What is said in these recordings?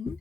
응?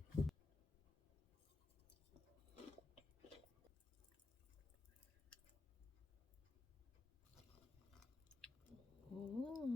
오,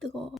뜨거.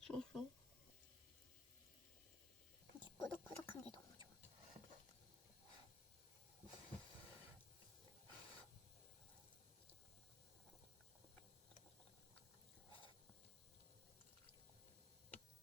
소스. 꾸덕꾸덕한 게 너무 좋아.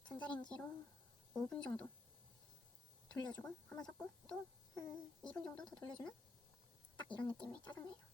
전자레인지로 5분 정도 돌려주고 한번 섞고 또 한 2분 정도 더 돌려주면 딱 이런 느낌의 짜장면이에요.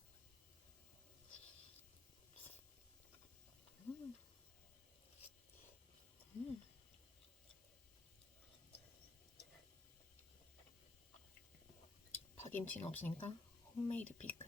파김치는 없으니까 홈메이드 피클.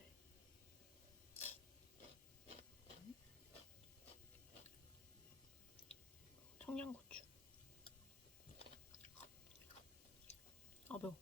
청양고추. 아 매워.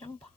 양파.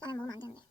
나는 먹으면 안 되는데.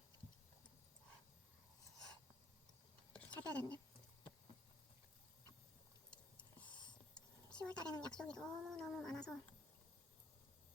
잘 빼야 되는데. 10월 달에는 약속이 너무너무 많아서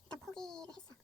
일단 포기를 했어.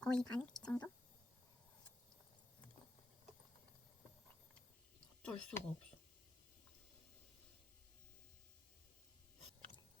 거의 반 정도? 어쩔 수가 없어.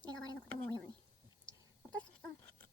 내가 말해놓고 너무 어이없네. 어쩔 수 없어.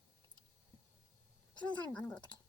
푸는 사람이 많은 걸 어떡해.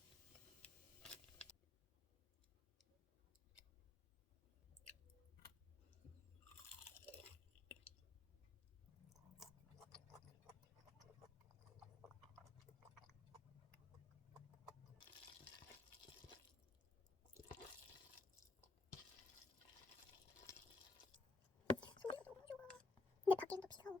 밖엔 또 비가 오고.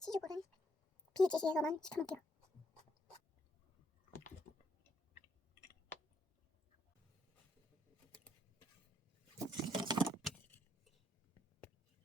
시주고는 비 지시해서만 시켜놓을게요.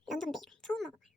런던 베이글 처음 먹어봐요.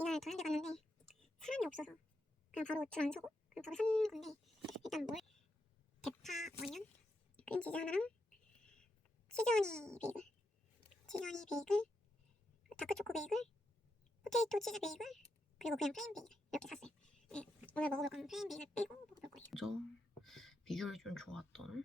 이날 데 갔는데 사람이 없어서 그냥 바로 줄 안 서고 그냥 바로 산 건데 일단 뭘 대파, 어니언, 크림치즈 하나랑 치즈허니 베이글 치즈허니 베이글 다크초코 베이글, 포테이토 치즈 베이글, 그리고 그냥 플레인 베이글 이렇게 샀어요. 네, 오늘 먹어볼 거는 플레인 베이글 빼고 먹어볼 거예요. 저 비주얼이 좀 좋았던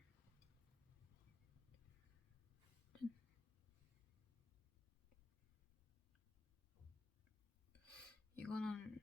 이거는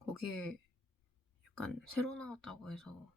거기에 약간 새로 나왔다고 해서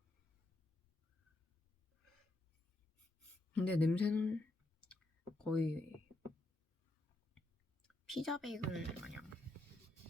근데 냄새는 거의 피자 베이글 마냥.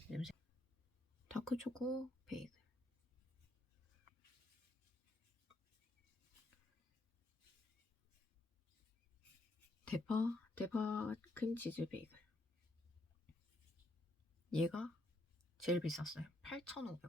냄새. 다크초코 베이글. 대파? 대파 크림치즈 베이글. 얘가 제일 비쌌어요. 8,500원.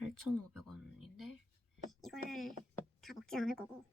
8,500원인데 이걸 다 먹진 않을 거고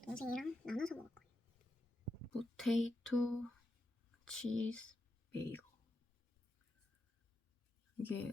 동생이랑 나눠서 먹을 거예요. 포테이토 치즈 베이글 이게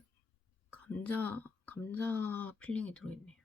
감자 감자 필링이 들어있네요.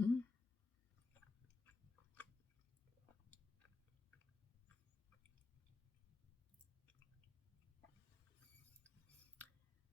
음?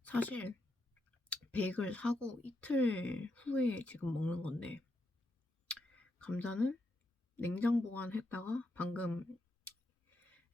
사실 베이글 사고 이틀 후에 지금 먹는 건데 감자는 냉장 보관했다가 방금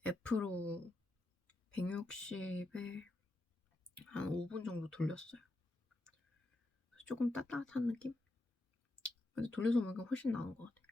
F로 160에 한 5분 정도 돌렸어요. 조금 따뜻한 느낌? 근데 돌려서 먹으니까 훨씬 나은 것 같아요.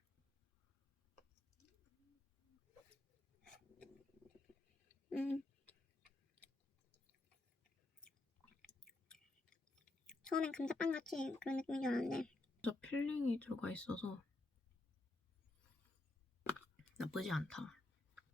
음. 처음엔 감자빵 같이 그런 느낌인 줄 알았는데 감자 필링이 들어가 있어서 나쁘지 않다.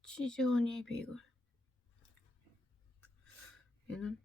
치즈 허니 베이글. 얘는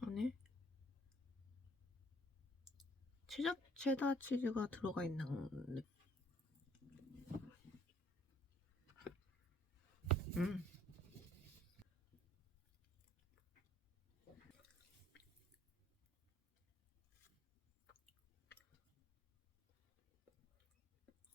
안에 치즈 체다 치즈가 들어가 있는 느낌. 음.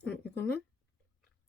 음, 이거는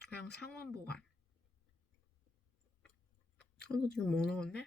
그냥 상온 보관. 이거 지금 먹는 건데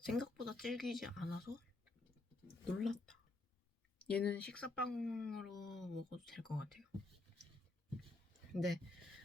생각보다 질기지 않아서 놀랐다. 얘는 식사빵으로 먹어도 될 것 같아요. 근데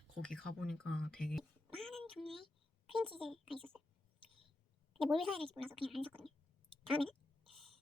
거기 가보니까 되게 많은 종류의 크림치즈가 있었어요. 근데 뭘 사야 될지 몰라서 그냥 안 샀거든요. 다음에는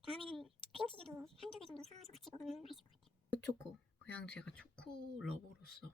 다음에는 크림치즈도 한두 개 정도 사서 같이 먹으면 맛있을 것 같아요. 초코. 그냥 제가 초코 러버로서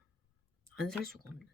안 살 수가 없는.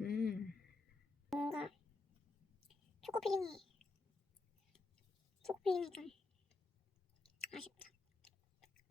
음, 뭔가 초코 필링이 초코 필링이 좀 아쉽다.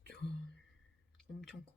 좀 엄청 커.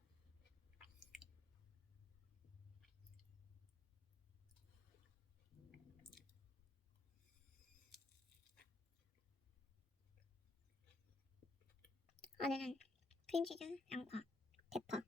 안에는 크림치즈, 양파, 대파.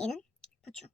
얘는 부추.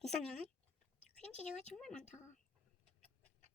비싸면은 크림치즈가 정말 많다.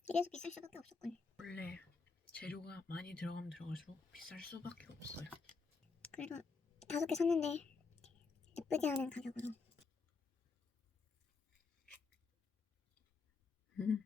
이래서 비쌀 수밖에 없었군. 원래 재료가 많이 들어가면 들어갈수록 비쌀 수밖에 없어요. 그래도 다섯 개 샀는데 예쁘지 않은 가격으로. 음.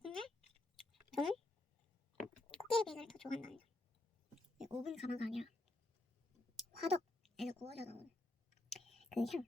근데 저는 베이글을 더 좋아한답니다. 이 오븐 가마가 아니라 화덕에서 구워져 나오는 그 향,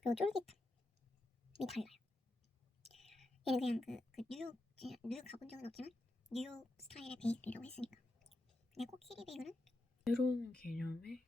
그리고 쫄깃함이 달라요. 얘는 그냥 그, 그 뉴욕, 뉴욕 가본 적은 없지만 뉴욕 스타일의 베이글이라고 했으니까. 근데 코끼리 베이글은 새로운 개념의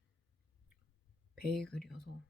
베이글이어서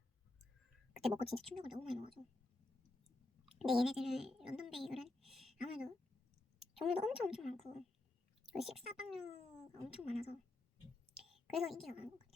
그때 먹고 진짜 충격을 너무 많이 먹어가지고. 근데 얘네들은 런던 베이글은 아무래도 종류도 엄청 엄청 많고 그 식사빵류가 엄청 많아서 그래서 인기가 많은 것 같아.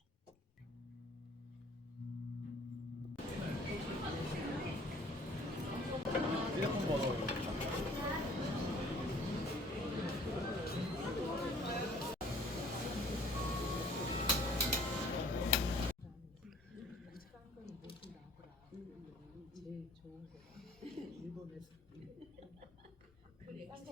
자, 통화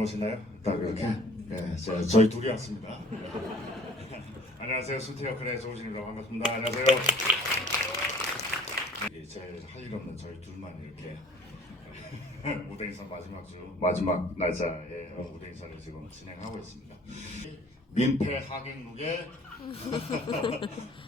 안 오시나요? 딱 이렇게. 예, 저, 저희 둘이 왔습니다. 안녕하세요. 수태역할의 조우진입니다. 반갑습니다. 안녕하세요. 이게 제일 할 일 없는 저희 둘만 이렇게 무대 인사 마지막 주 마지막 날짜에 인사를 지금 진행하고 있습니다. 민폐 하객룩의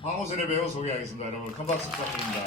황호선의 배우 소개하겠습니다. 여러분 큰 박수 부탁드립니다.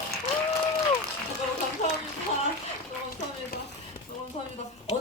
너무 감사합니다.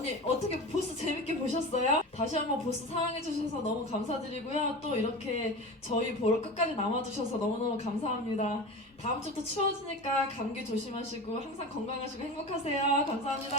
언니 어떻게 보스 재밌게 보셨어요? 다시 한번 보스 사랑해주셔서 너무 감사드리고요. 또 이렇게 저희 보러 끝까지 남아주셔서 너무너무 감사합니다. 다음 주부터 추워지니까 감기 조심하시고 항상 건강하시고 행복하세요. 감사합니다.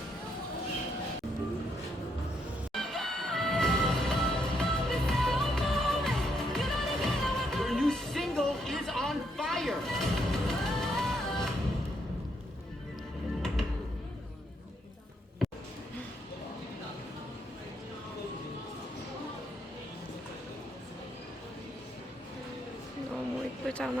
예쁘잖아.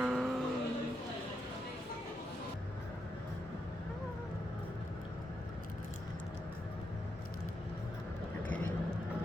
이렇게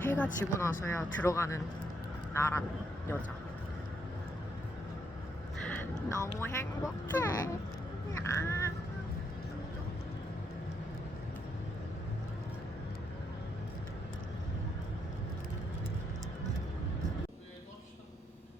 해가 지고 나서야 들어가는 나란 여자. 너무 행복해. 아.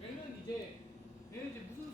얘는 이제 얘는 이제 무슨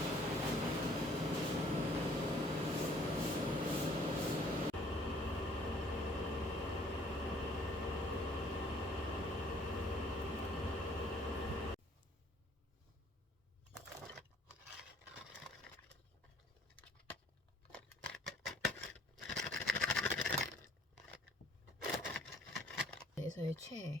감자튀김에서의 최애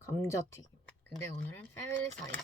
감자튀김. 근데 오늘은 패밀리 사이즈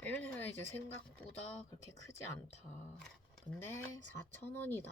패밀리 사이즈 생각보다 그렇게 크지 않다. 근데 4,000원이다.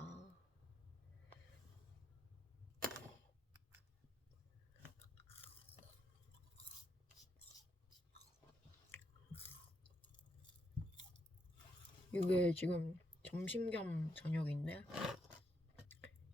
이게 지금 점심 겸 저녁인데?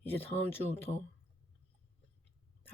이제 다음 주부터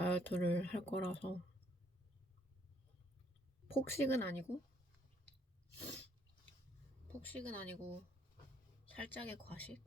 다이어트를 할 거라서 폭식은 아니고 폭식은 아니고 살짝의 과식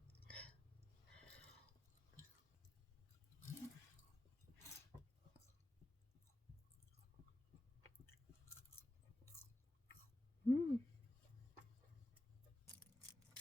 음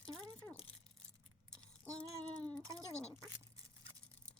이건 성게. 얘는 전주 비빔밥.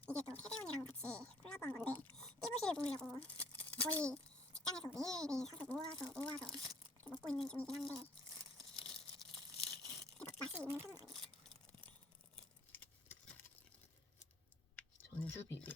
이게 또 캐대언이랑 같이 콜라보한 건데 띠부실 보려고 거의 직장에서 매일매일 사서 모아서 모아서 먹고 있는 중이긴 한데 막 맛이 있는 편은 아니에요. 전주 비빔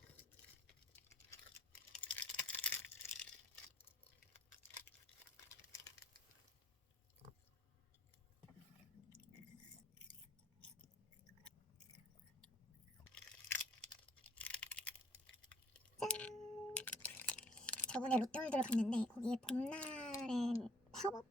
저번에 롯데월드를 갔는데 거기에 봄날엔 팝업?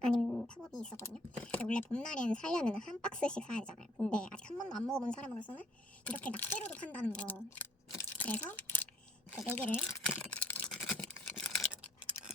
아닌 팝업이 있었거든요. 원래 봄날엔 살려면 한 박스씩 사야 되잖아요. 근데 아직 한 번도 안 먹어본 사람으로서는 이렇게 낱개로도 판다는 거. 그래서 그네 개를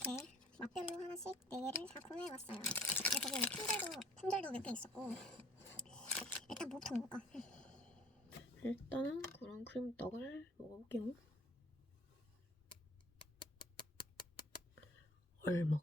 이렇게 맛별로 하나씩 네 개를 다 구매해봤어요. 근데 거기에 뭐 품절도 품절도 몇 개 있었고 일단 뭐부터 먹을까? 일단은 그런 크림 떡을 먹어볼게요 얼먹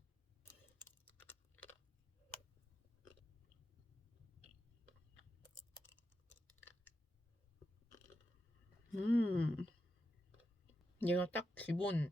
음. 얘가 딱 기본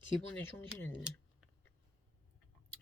기본에 충실했네.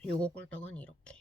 요거 꿀떡은 이렇게.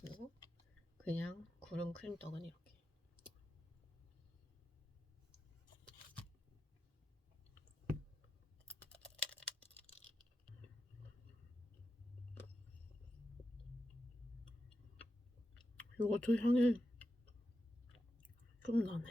그리고 그냥 구름 크림떡은 이렇게 요것도 향이 좀 나네.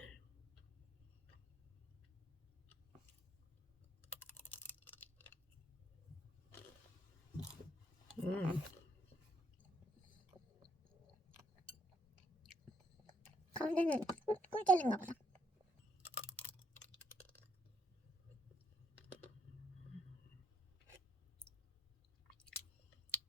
음, 가운데는 꿀- 꿀젤리인가 보다.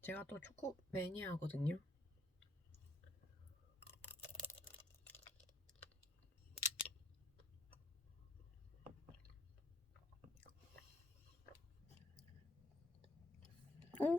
제가 또 초코 매니아거든요.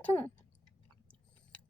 엄청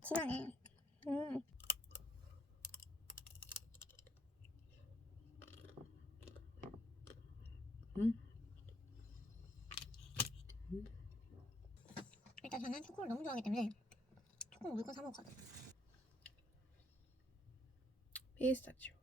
진하네. 음. 음. 일단 저는 초코를 너무 좋아하기 때문에 초코 무조건 사 먹거든. 피스타치오.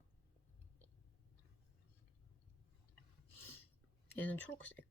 얘는 초록색.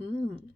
음.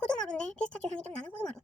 호두마루인데 피스타치오 향이 좀 나는 호두마루.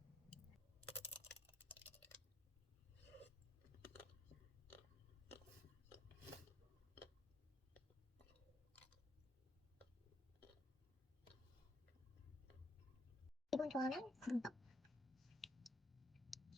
기분 좋아하면 구름떡.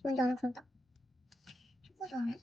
기분 좋아하면 구름떡. 초코 좋아하면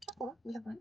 초코 무조건.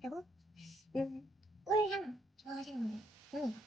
그리고 음, 꿀향 좋아하시는 분은 음.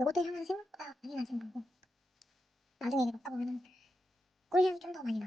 요것도 향은 생각보다 많이 나진 않고 나중에 먹다 보면은 꿀향이 좀 더 많이 나.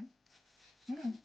음.